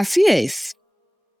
Así es.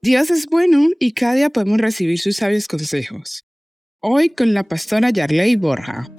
Dios es bueno y cada día podemos recibir sus sabios consejos. Hoy con la pastora Yarley Borja.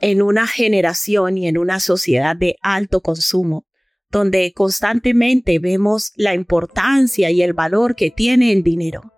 En una generación y en una sociedad de alto consumo, donde constantemente vemos la importancia y el valor que tiene el dinero,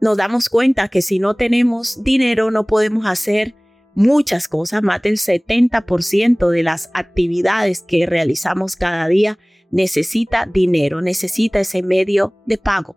nos damos cuenta que si no tenemos dinero no podemos hacer muchas cosas, más del 70% de las actividades que realizamos cada día necesita dinero, necesita ese medio de pago.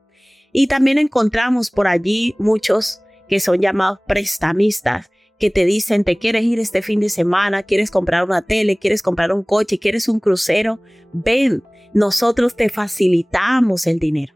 Y también encontramos por allí muchos que son llamados prestamistas, que te dicen, te quieres ir este fin de semana, quieres comprar una tele, quieres comprar un coche, quieres un crucero, ven, nosotros te facilitamos el dinero.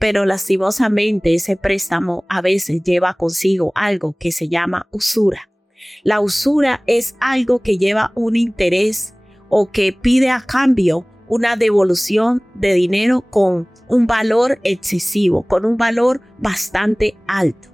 Pero lastimosamente ese préstamo a veces lleva consigo algo que se llama usura. La usura es algo que lleva un interés o que pide a cambio una devolución de dinero con un valor excesivo, con un valor bastante alto.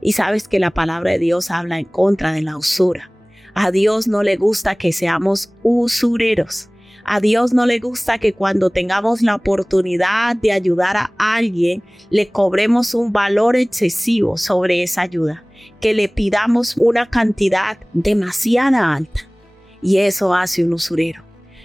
Y sabes que la palabra de Dios habla en contra de la usura. A Dios no le gusta que seamos usureros. A Dios no le gusta que cuando tengamos la oportunidad de ayudar a alguien, le cobremos un valor excesivo sobre esa ayuda que le pidamos una cantidad demasiada alta. Y eso hace un usurero.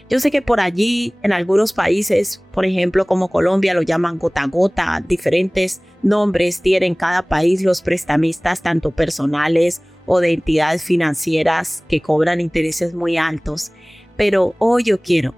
Yo sé que por allí, en algunos países, por ejemplo como Colombia, lo llaman gota gota, diferentes nombres tienen cada país los prestamistas, tanto personales o de entidades financieras que cobran intereses muy altos. Pero hoy yo quiero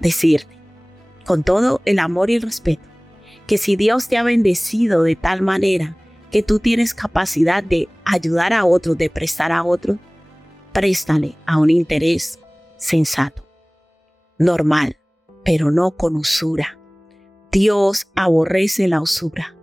decirte, con todo el amor y el respeto, que si Dios te ha bendecido de tal manera que tú tienes capacidad de ayudar a otros, de prestar a otros, préstale a un interés sensato, normal, pero no con usura. Dios aborrece la usura.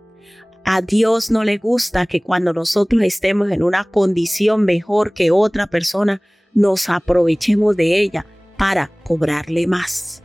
A Dios no le gusta que cuando nosotros estemos en una condición mejor que otra persona, nos aprovechemos de ella para cobrarle más.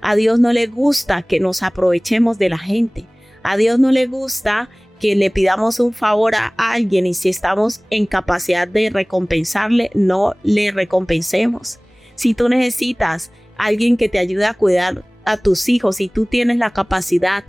A Dios no le gusta que nos aprovechemos de la gente. A Dios no le gusta que le pidamos un favor a alguien y si estamos en capacidad de recompensarle, no le recompensemos. Si tú necesitas alguien que te ayude a cuidar a tus hijos, y tú tienes la capacidad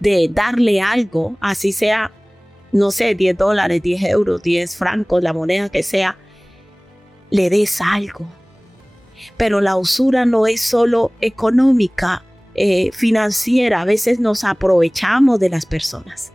de darle algo, así sea, no sé, 10 dólares, 10 euros, 10 francos, la moneda que sea, le des algo. Pero la usura no es solo económica, eh, financiera, a veces nos aprovechamos de las personas.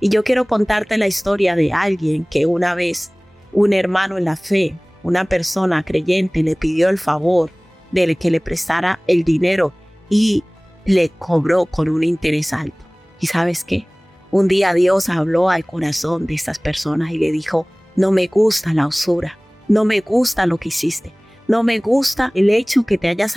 Y yo quiero contarte la historia de alguien que una vez un hermano en la fe, una persona creyente, le pidió el favor de que le prestara el dinero y le cobró con un interés alto. ¿Y sabes qué? Un día Dios habló al corazón de estas personas y le dijo, no me gusta la usura, no me gusta lo que hiciste, no me gusta el hecho que te hayas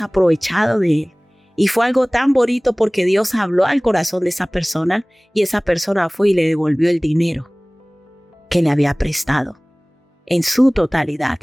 aprovechado de él. Y fue algo tan bonito porque Dios habló al corazón de esa persona y esa persona fue y le devolvió el dinero que le había prestado en su totalidad.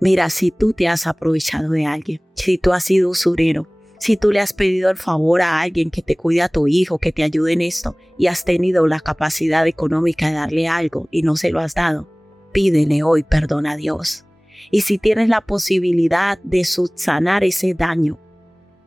Mira, si tú te has aprovechado de alguien, si tú has sido usurero, si tú le has pedido el favor a alguien que te cuide a tu hijo, que te ayude en esto y has tenido la capacidad económica de darle algo y no se lo has dado, pídele hoy perdón a Dios. Y si tienes la posibilidad de subsanar ese daño,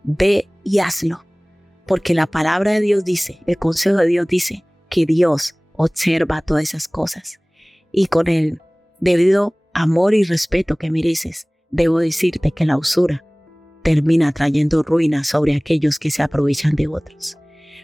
ve y hazlo. Porque la palabra de Dios dice, el consejo de Dios dice que Dios observa todas esas cosas. Y con el debido amor y respeto que mereces, debo decirte que la usura termina trayendo ruina sobre aquellos que se aprovechan de otros.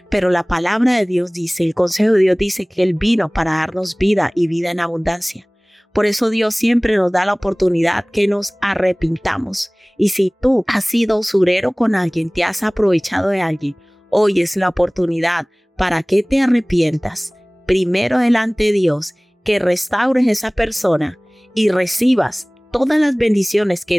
Pero la palabra de Dios dice, el consejo de Dios dice que Él vino para darnos vida y vida en abundancia. Por eso Dios siempre nos da la oportunidad que nos arrepintamos. Y si tú has sido usurero con alguien, te has aprovechado de alguien, hoy es la oportunidad para que te arrepientas primero delante de Dios, que restaures esa persona y recibas todas las bendiciones que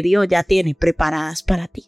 Dios ya tiene preparadas para ti.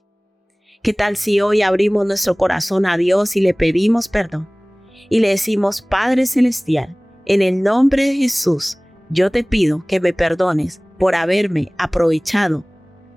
¿Qué tal si hoy abrimos nuestro corazón a Dios y le pedimos perdón? Y le decimos, Padre Celestial, en el nombre de Jesús, yo te pido que me perdones por haberme aprovechado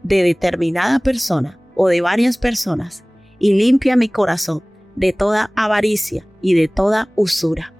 de determinada persona o de varias personas y limpia mi corazón de toda avaricia y de toda usura.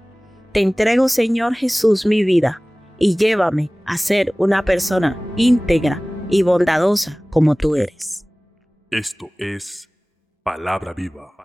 Te entrego, Señor Jesús, mi vida y llévame a ser una persona íntegra y bondadosa como tú eres. Esto es palabra viva.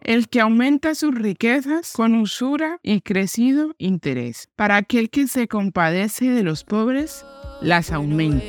El que aumenta sus riquezas con usura y crecido interés. Para aquel que se compadece de los pobres, las aumenta.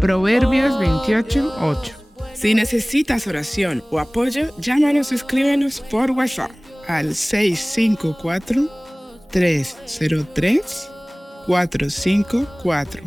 Proverbios 28, 8. Si necesitas oración o apoyo, llámanos o escríbenos por WhatsApp al 654-303-454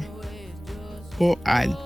o al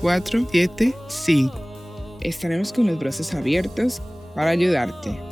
652-744-475. Estaremos con los brazos abiertos para ayudarte.